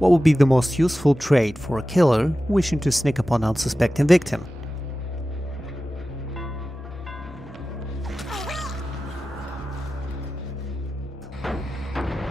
What would be the most useful trait for a killer wishing to sneak upon an unsuspecting victim?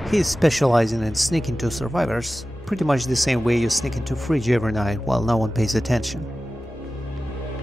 He is specializing in sneaking to survivors, pretty much the same way you sneak into fridge every night while no one pays attention.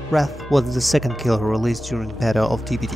Wraith was the second killer released during beta of DBD.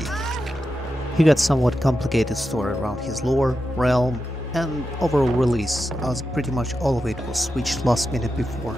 He got somewhat complicated story around his lore, realm, and overall release, as pretty much all of it was switched last minute before.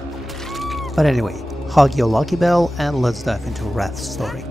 But anyway, hug your lucky bell and let's dive into Wraith's story.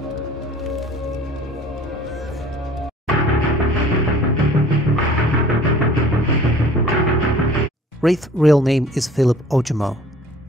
Wraith's real name is Philip Ojomo.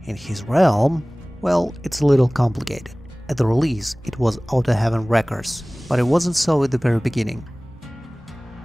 In his realm, well, it's a little complicated. At the release, it was Autohaven Wreckers, but it wasn't so at the very beginning.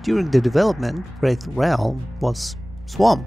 During the development, Wraith Realm was Swamp.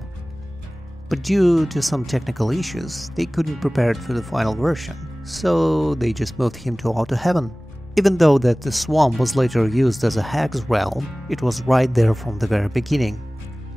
But due to some technical issues, they couldn't prepare it for the final version, so they just moved him to Autohaven. Even though that the Swamp was later used as a Hag's realm, it was right there from the very beginning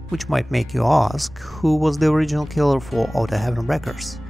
which might make you ask who was the original killer for Autohaven Wreckers.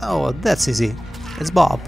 Oh, that's easy. It's Bob.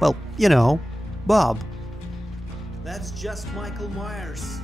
Well, you know, Bob. That's just Michael Myers.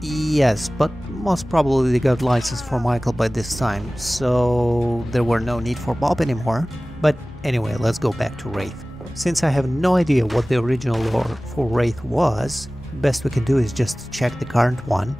Yes, but most probably they got license for Michael by this time, so there were no need for Bob anymore. But anyway, let's go back to Wraith. Since I have no idea what the original lore for Wraith was, best we can do is just check the current one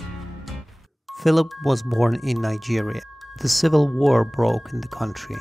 Philip was born in Nigeria. The civil war broke in the country,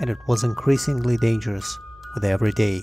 and it was increasingly dangerous with every day.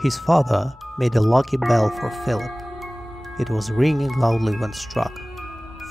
His father made a lucky bell for Philip. It was ringing loudly when struck.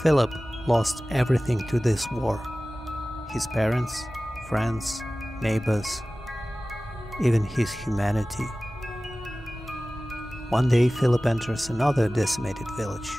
Philip lost everything to this war. His parents, friends, neighbors, even his humanity. One day Philip enters another decimated village.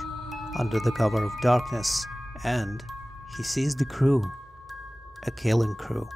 Under the cover of darkness, and he sees the crew, a killing crew.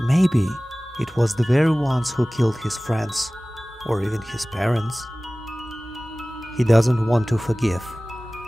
Maybe it was the very ones who killed his friends, or even his parents. He doesn't want to forgive,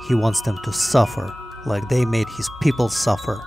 he wants them to suffer like they made his people suffer.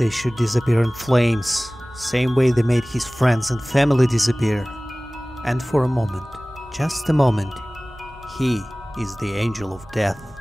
They should disappear in flames, same way they made his friends and family disappear. And for a moment, just a moment, he is the angel of death.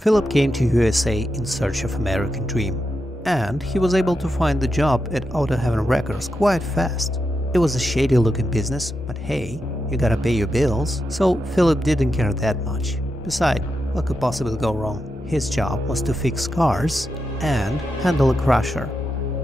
Philip came to USA in search of American Dream, and he was able to find the job at Autohaven Wreckers quite fast. It was a shady looking business, but hey, you gotta pay your bills, so Philip didn't care that much. Besides, what could possibly go wrong? His job was to fix cars and handle a crusher.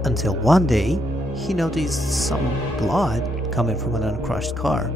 Until one day, he noticed some blood coming from an uncrushed car.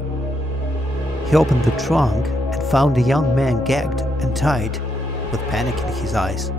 He opened the trunk and found a young man gagged and tied with panic in his eyes.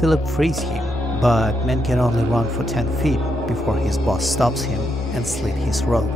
Philip frees him, but man can only run for 10 feet before his boss stops him and slit his rope.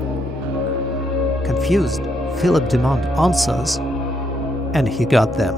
Confused, Philip demanded answers, and he got them.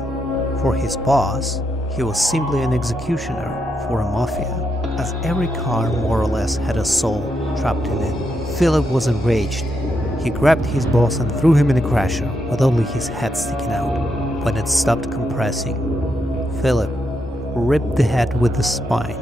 For his boss, he was simply an executioner for a mafia, as every car more or less had a soul trapped in it. Philip was enraged. He grabbed his boss and threw him in a crasher, with only his head sticking out. When it stopped compressing, Philip ripped the head with the spine,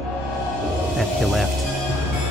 and he left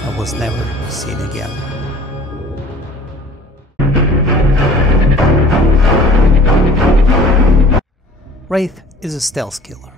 and was never seen again. Wraith is a stealth killer.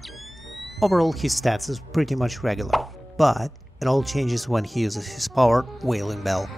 Overall his stats is pretty much regular, but it all changes when he uses his power Wailing Bell.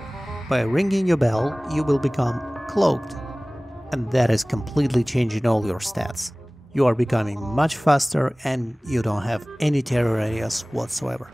By ringing your bell, you will become cloaked, and that is completely changing all your stats you are becoming much faster and you don't have any terror areas whatsoever.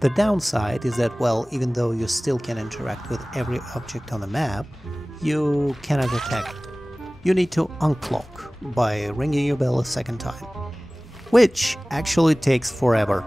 The downside is that, well, even though you still can interact with every object on the map, you cannot attack. You need to uncloak by ringing your bell a second time, which actually takes forever.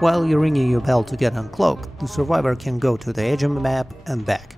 While you're ringing your bell to get uncloaked, the survivor can go to the edge of the map and back.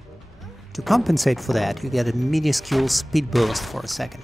To compensate for that, you get a minuscule speed boost for a second.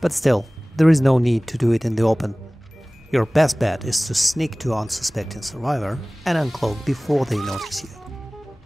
But still, there is no need to do it in the open. Your best bet is to sneak to unsuspecting survivor and uncloak before they notice you.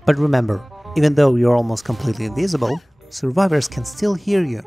But remember, even though you're almost completely invisible, survivors can still hear you.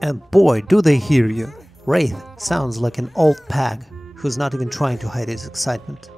And boy, do they hear you! Wraith sounds like an old pag who's not even trying to hide his excitement.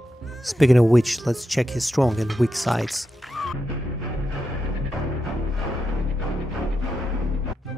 Speaking of which, let's check his strong and weak sides.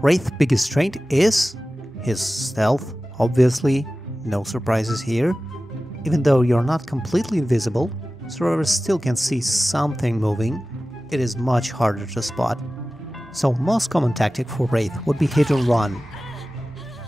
Wraith's biggest strength is his stealth, obviously, no surprises here. Even though you're not completely invisible, survivors still can see something moving, it is much harder to spot. So most common tactic for Wraith would be hit and run,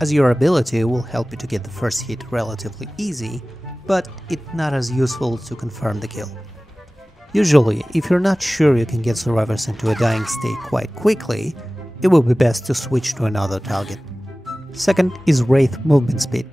as your ability will help you to get the first hit relatively easy, but it's not as useful to confirm the kill. Usually, if you're not sure you can get survivors into a dying state quite quickly, it will be best to switch to another target. Second is Wraith movement speed.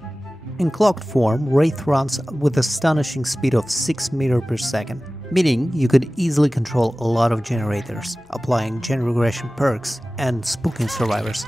In cloaked form, Wraith runs with astonishing speed of 6 meter per second, meaning you could easily control a lot of generators, applying gen regression perks and spooking survivors.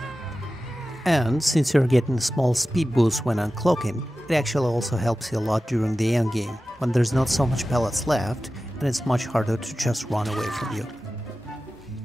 And since you're getting small speed boost when uncloaking, it actually also helps you a lot during the endgame, when there's not so much pellets left and it's much harder to just run away from you.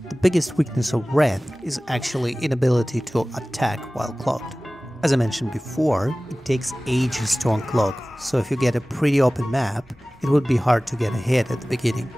The biggest weakness of Wraith is actually inability to attack while cloaked. As I mentioned before, it takes ages to uncloak, so if you get a pretty open map, it would be hard to get a hit at the beginning.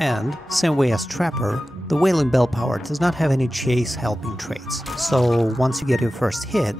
And, same way as Trapper, the Wailing Bell power does not have any chase helping traits, so once you get your first hit,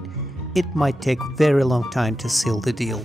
it might take very long time to seal the deal.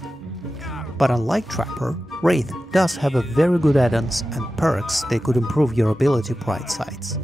But unlike Trapper, Wraith does have a very good add-ons and perks that could improve your ability bright sides.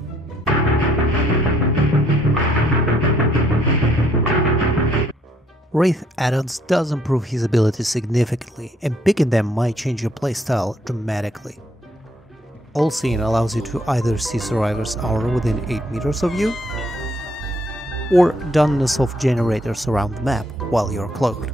Wraith add-ons does improve his ability significantly, and picking them might change your playstyle dramatically. All Seeing allows you to either see survivors aura within 8 meters of you, or doneness of generators around the map while you're cloaked.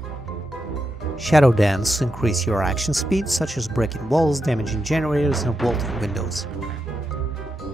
Shadow Dance increase your action speed, such as breaking walls, damaging generators and vaulting windows.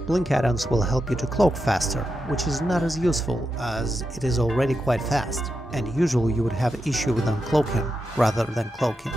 Blink add-ons will help you to cloak faster, which is not as useful as it is already quite fast, and usually you would have issue with uncloaking rather than cloaking.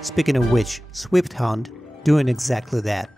Speaking of which, Swift Hunt doing exactly that.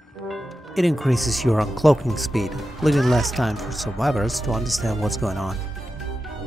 It increases your uncloaking speed, leaving less time for survivors to understand what's going on.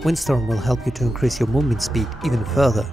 Windstorm will help you to increase your movement speed even further,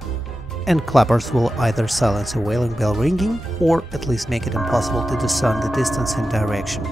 and clappers will either silence a wailing bell ringing or at least make it impossible to discern the distance and direction.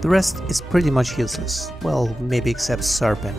The rest is pretty much useless, well, maybe except Serpent.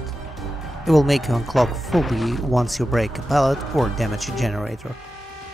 It will make you uncloak fully once you break a pallet or damage a generator,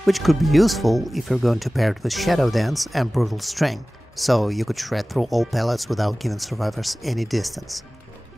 which could be useful if you're going to pair it with Shadow Dance and Brutal Strength, so you could shred through all pallets without giving survivors any distance.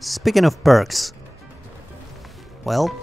Speaking of perks, well,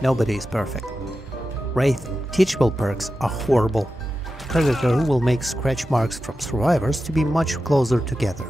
nobody is perfect. Wraith teachable perks are horrible. Predator will make scratch marks from survivors to be much closer together,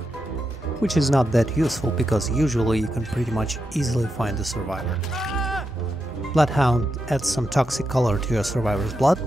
which is not that useful because usually you can pretty much easily find the survivor. Bloodhound adds some toxic color to your survivor's blood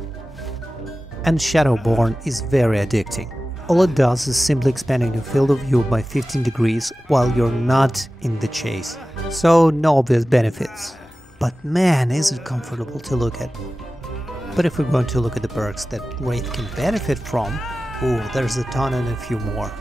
and Shadowborn is very addicting. All it does is simply expanding your field of view by 15 degrees while you're not in the chase, so no obvious benefits. But man, is it comfortable to look at. But if we're going to look at the perks that Wraith can benefit from, ooh, there's a ton and a few more.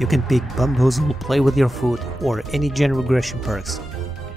You can pick Bamboozle, Play with Your Food, or any gen regression perks.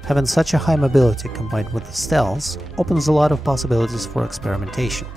Having such a high mobility combined with the stealth opens a lot of possibilities for experimentation.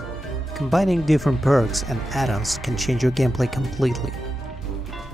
Combining different perks and add-ons can change your gameplay completely.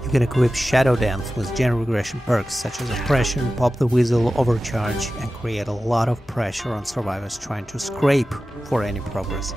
You can equip Shadow Dance with gen regression perks such as Oppression, Pop the Weasel, Overcharge, and create a lot of pressure on survivors trying to scrape for any progress.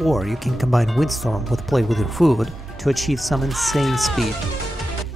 Or you can combine Windstorm with Play with Your Food to achieve some insane speed.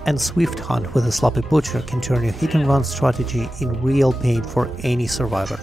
And Swift Hunt with a Sloppy Butcher can turn your hit and run strategy in real pain for any survivor.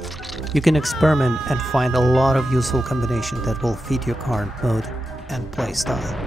You can experiment and find a lot of useful combinations that will fit your current mode and playstyle.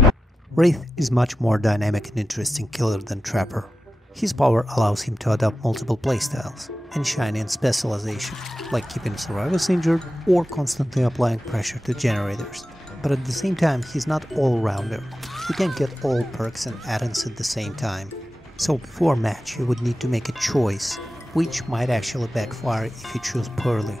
Wraith is much more dynamic and interesting killer than Trapper. His power allows him to adopt multiple playstyles and shine in specialization, like keeping survivors injured or constantly applying pressure to generators. But at the same time, he's not all-rounder. He can't get all perks and add-ins at the same time. So before match, you would need to make a choice, which might actually backfire if you choose poorly.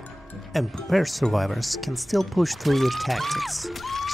And prepared survivors can still push through your tactics,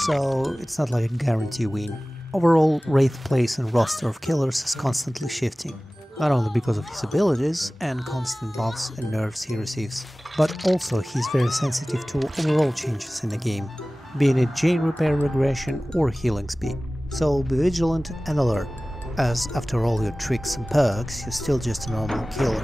so it's not like a guarantee win. Overall, Wraith plays and roster of killers is constantly shifting, not only because of his abilities and constant buffs and nerfs he receives, but also he's very sensitive to overall changes in the game, being it chain repair regression or healing speed. So be vigilant and alert, as after all your tricks and perks, you're still just a normal killer,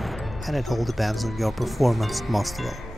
and it all depends on your performance most of all.